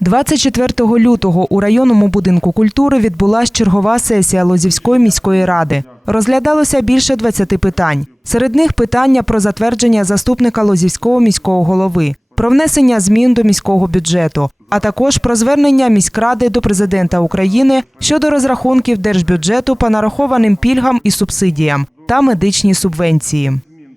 24 лютого у районному будинку культури відбулась чергова сесія Лозівської міської ради. Розглядалося більше 20 питань. Серед них питання про затвердження заступника Лозівського міського голови, про внесення змін до міського бюджету, а також про звернення міськради до президента України щодо розрахунків держбюджету по нарахованим пільгам і субсидіям та медичні субвенції.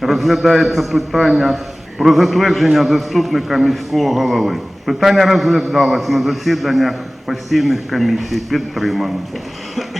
Розглядається питання про затвердження заступника міського голови. Питання розглядалось на засіданнях постійних комісій, підтримано.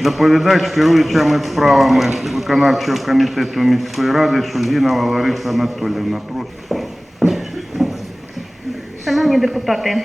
Доповідач керуючими справами виконавчого комітету міської ради Шульгінова Лариса Анатоліївна. Прошу. Шановні депутати,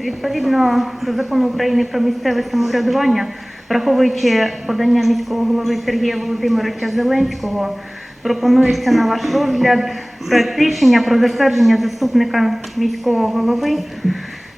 відповідно до закону України про місцеве самоврядування, враховуючи подання міського голови Сергія Володимировича Зеленського, пропонується на ваш розгляд проект рішення про затвердження заступника міського голови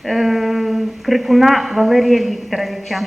е, Крикуна Валерія Вікторовича.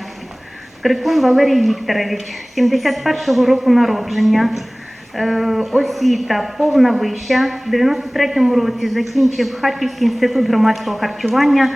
Крикун Валерій Вікторович, 71-го року народження, е, освіта, повна вища. В 93-му році закінчив Харківський інститут громадського харчування,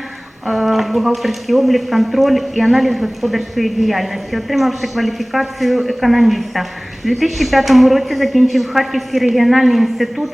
бухгалтерський облік, контроль і аналіз господарської діяльності, отримавши кваліфікацію економіста. У 2005 році закінчив Харківський регіональний інститут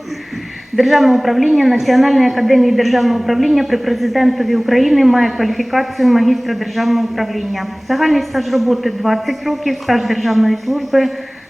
Державного управління Національної академії державного управління при президентові України має кваліфікацію магістра державного управління. Загальний стаж роботи 20 років, стаж державної служби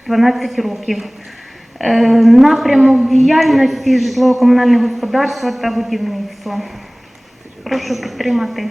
12 років. Е, Напрямок діяльності житлово-комунальне господарство та будівництво. Прошу підтримати.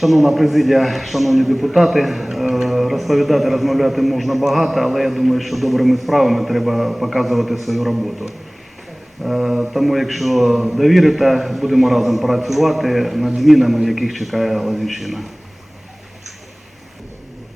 Шановна президія, шановні депутати, е, розповідати, розмовляти можна багато, але я думаю, що добрими справами треба показувати свою роботу. Е, Тому, якщо довірите, будемо разом працювати над змінами, яких чекає Лазівщина.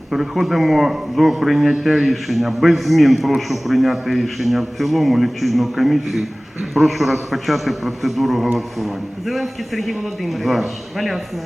Переходимо до прийняття рішення. Без змін прошу прийняти рішення в цілому лічильну комісію. Прошу розпочати процедуру голосування. Зеленський Сергій Володимирович. За. Валясна.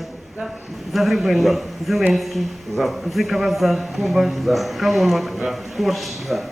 Загребельний. Зеленський. Зикова за. Коба. Коломак. Корж.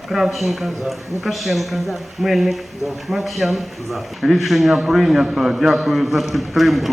Кравченка. Лукашенка. Мельник. Мовчан. Рішення прийнято. Дякую за підтримку.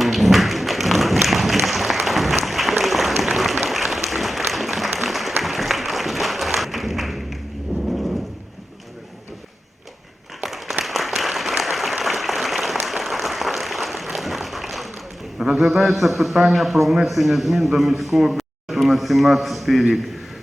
Розглядається питання про внесення змін до міського бюджету на 17 рік.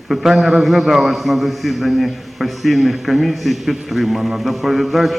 Питання розглядалось на засіданні постійних комісій, підтримано. Доповідач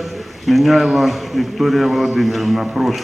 Міняйло Вікторія Володимирівна. Прошу.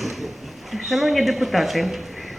Шановні депутати,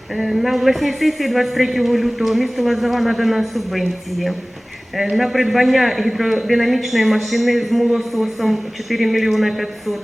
е, на обласній сесії 23 лютого місту Лозова надана субвенції е, на придбання гідродинамічної машини з молососом 4 мільйони 500,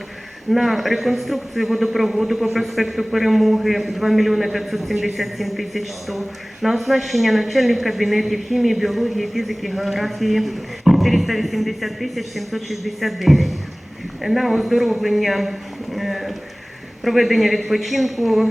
на реконструкцію водопроводу по проспекту Перемоги 2 мільйони 577 тисяч 100, на оснащення навчальних кабінетів хімії, біології, фізики, географії 480 тисяч 769, на оздоровлення е, проведення відпочинку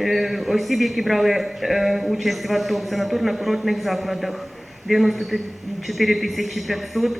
е, осіб, які брали е, участь в АТО в санаторно-курортних закладах 94 тисячі 500,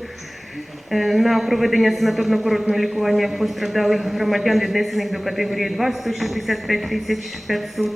Е, на проведення санаторно-курортного лікування постраждалих громадян, віднесених до категорії 2 165 тисяч 500,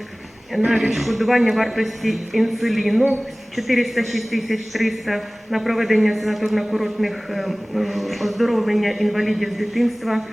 на відшкодування вартості інсуліну 406 тисяч 300, на проведення санаторно-курортних е, е, оздоровлення інвалідів з дитинства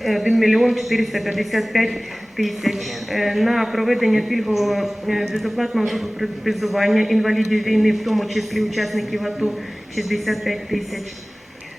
1 мільйон 455 тисяч Е, на проведення пільгового е, безоплатного протезування інвалідів війни, в тому числі учасників АТО 65 тисяч.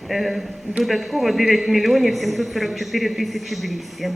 Е, Додатково 9 мільйонів 744 тисячі 200.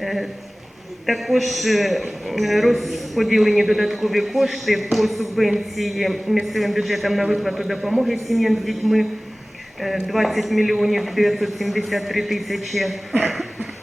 Е, Також розподілені додаткові кошти по субвенції місцевим бюджетам на виплату допомоги сім'ям з дітьми 20 мільйонів 973 тисячі.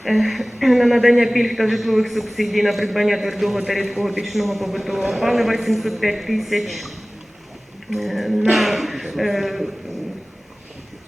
Е, на надання пільг та житлових субсидій на придбання твердого та рідкого пічного побутового палива 705 тисяч. Е, на е,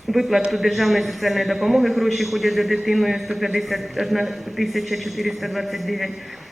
виплату державної соціальної допомоги. Гроші ходять за дитиною 151 тисяча 429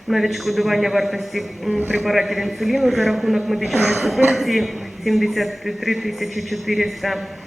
на відшкодування вартості препаратів інсуліну за рахунок медичної субвенції 73 тисячі 400 Е,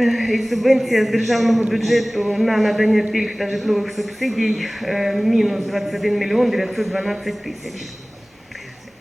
І субвенція з державного бюджету на надання пільг та житлових субсидій е, мінус 21 мільйон 912 тисяч.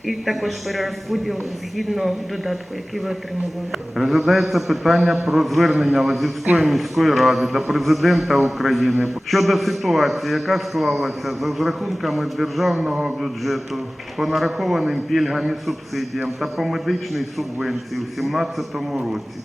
і також перерозподіл згідно додатку, який ви отримували. Розглядається питання про звернення Лазівської міської ради до президента України щодо ситуації, яка склалася за розрахунками державного бюджету по нарахованим пільгам і субсидіям та по медичній субвенції у 2017 році.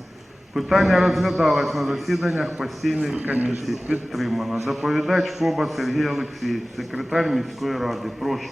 Питання розглядалось на засіданнях постійної комісії. Підтримано. Доповідач Коба Сергій Олексійович, секретар міської ради. Прошу.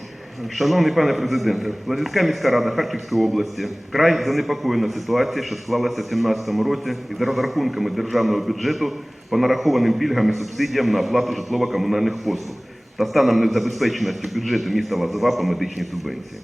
Шановний пане президенте, Лазівська міська рада Харківської області вкрай занепокоєна ситуація, що склалася в 2017 році із розрахунками державного бюджету по нарахованим пільгам і субсидіям на оплату житлово-комунальних послуг та станом незабезпеченості бюджету міста Лазова по медичній субвенції.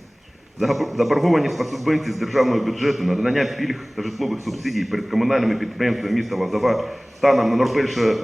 Заборгованість по субвенції з державного бюджету на надання пільг та житлових субсидій перед комунальними підприємствами міста Лазова станом на 01 е,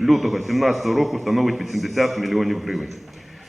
лютого 2017 року становить 80 мільйонів гривень.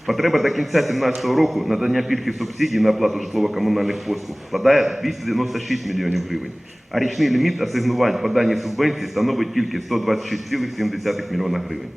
Потреба до кінця 2017 року надання пільг і субсидій на оплату житлово-комунальних послуг складає 296 мільйонів гривень, а річний ліміт асигнувань по даній субвенції становить тільки 126,7 мільйона гривень.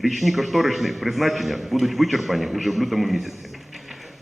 Річні кошторисні призначення будуть вичерпані уже в лютому місяці.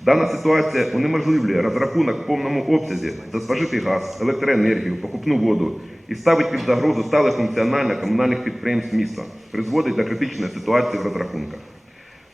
Дана ситуація унеможливлює розрахунок в повному обсязі за спожитий газ, електроенергію, покупну воду і ставить під загрозу стале функціонування комунальних підприємств міста, призводить до критичної ситуації в розрахунках.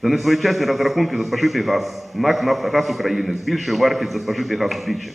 За несвоєчасні розрахунки за спожитий газ НАК «Нафтогаз України» збільшує вартість за спожитий газ вдвічі.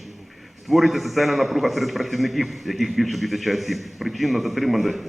Створюється соціальна напруга серед працівників, яких більше тисячі осіб, причинно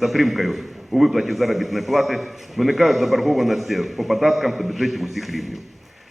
затримкою у виплаті заробітної плати, виникають заборгованості по податкам та бюджетів усіх рівнів.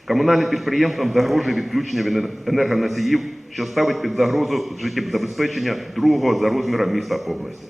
Комунальним підприємствам загрожує відключення від енергоносіїв, що ставить під загрозу життєзабезпечення другого за розміром міста області.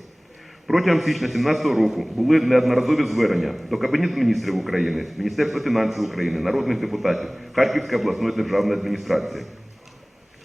Протягом січня 2017 року були неодноразові звернення до Кабінету міністрів України, Міністерства фінансів України, народних депутатів, Харківської обласної державної адміністрації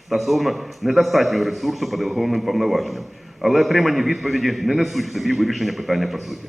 стосовно недостатнього ресурсу по делегованим повноваженням, але отримані відповіді не несуть в собі вирішення питання по суті.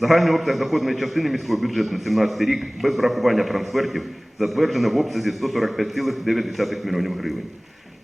Загальний обсяг доходної частини міського бюджету на 2017 рік без врахування трансфертів затверджено в обсязі 145,9 млн гривень.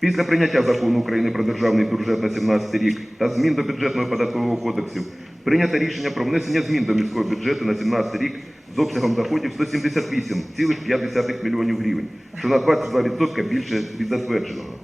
Після прийняття закону України про державний бюджет на 2017 рік та змін до бюджетного податкового кодексів прийнято рішення про внесення змін до міського бюджету на 2017 рік з обсягом доходів 178,5 млн гривень, що на 22% більше від затвердженого.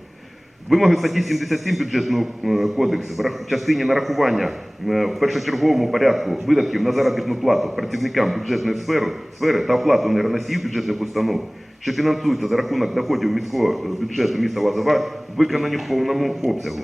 Вимоги статті 77 бюджетного е, кодексу в частині нарахування е, в першочерговому порядку видатків на заробітну плату працівникам бюджетної сфери, сфери та оплату енергоносіїв бюджетних установ, що фінансуються за рахунок доходів міського е, бюджету міста Лазова, виконані в повному обсягу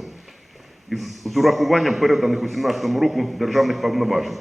з урахуванням переданих у 2017 року державних повноважень.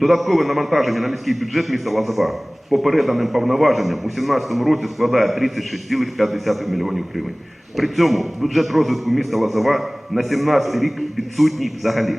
Додаткове навантаження на міський бюджет міста Лазова по переданим повноваженням у 2017 році складає 36,5 млн гривень. При цьому бюджет розвитку міста Лазова на 2017 рік відсутній взагалі,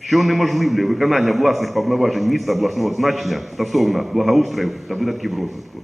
що унеможливлює виконання власних повноважень міста обласного значення стосовно благоустрою та видатків розвитку.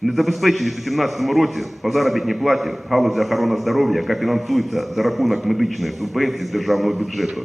Незабезпеченість у 2017 році по заробітній платі галузі охорони здоров'я, яка фінансується за рахунок медичної субвенції з державного бюджету,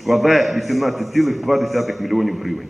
складає 18,2 млн гривень.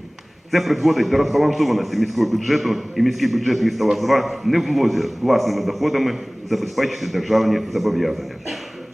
Це призводить до розбалансованості міського бюджету, і міський бюджет міста Лазова не в змозі власними доходами забезпечити державні зобов'язання.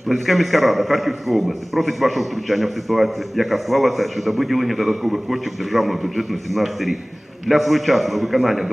Лазівська міська рада Харківської області просить вашого втручання в ситуацію, яка склалася щодо виділення додаткових коштів державного бюджету на 2017 рік для своєчасного виконання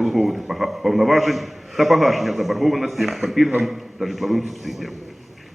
пога- повноважень та погашення заборгованості по пільгам та житловим субсидіям.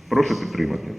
Прошу підтримати.